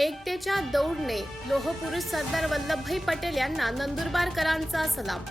एकतेच्या दौडने लोहपुरुष सरदार वल्लभभाई पटेल यांना नंदुरबारकरांचा सलाम.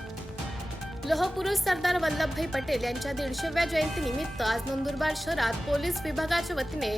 लोहपुरुष सरदार वल्लभभाई पटेल यांच्या दीडशेव्या जयंतीनिमित्त आज नंदुरबार शहरात पोलीस विभागाच्या वतीने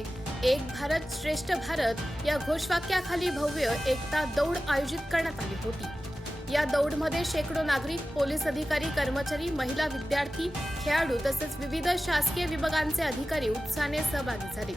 एक भारत श्रेष्ठ भारत या घोषवाक्याखाली भव्य एकता दौड आयोजित करण्यात आली होती. या दौडमध्ये शेकडो नागरिक पोलीस अधिकारी कर्मचारी महिला विद्यार्थी खेळाडू तसेच विविध शासकीय विभागांचे अधिकारी उत्साहाने सहभागी झाले.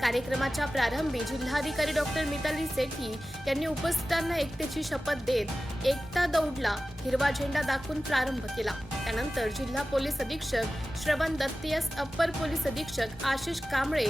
कार्यक्रमाच्या प्रारंभी जिल्हाधिकारी डॉक्टर मिताली सेठी यांनी उपस्थितांना एकतेची शपथ देत एकता दौडला हिरवा झेंडा दाखवून प्रारंभ केला. त्यानंतर जिल्हा पोलीस अधीक्षक श्रवण दत्तियस अप्पर पोलीस अधीक्षक आशिष कांबळे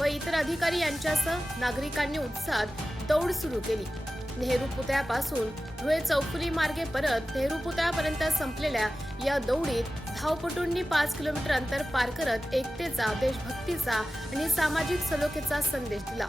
व इतर अधिकारी यांच्यासह नागरिकांनी उत्साहात दौड सुरू केली. नेहरू पुतळ्यापासून धुळे चौफुली मार्गे परत नेहरू पुतळ्यापर्यंत संपलेल्या या दौडीत धावपटूंनी पाच किलोमीटर अंतर पार करत एकतेचा देशभक्तीचा आणि सामाजिक सलोखेचा संदेश दिला.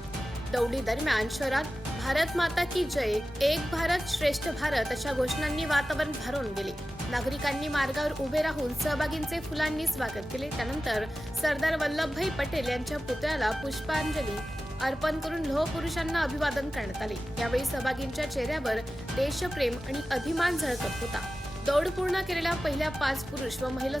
दौडी दरम्यान शहरात भारत माता की जय एक भारत श्रेष्ठ भारत अशा घोषणांनी वातावरण भारून गेले. नागरिकांनी मार्गावर उभे राहून सहभागींचे फुलांनी स्वागत केले. त्यानंतर सरदार वल्लभभाई पटेल यांच्या पुतळ्याला पुष्पांजली अर्पण करून लोहपुरुषांना अभिवादन करण्यात आले. यावेळी सहभागींच्या चेहऱ्यावर देशप्रेम आणि अभिमान झळकत होता. दौड पूर्ण केलेल्या पहिल्या पाच पुरुष व महिला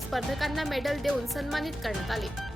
स्पर्धकांना मेडल देऊन सन्मानित करण्यात आले.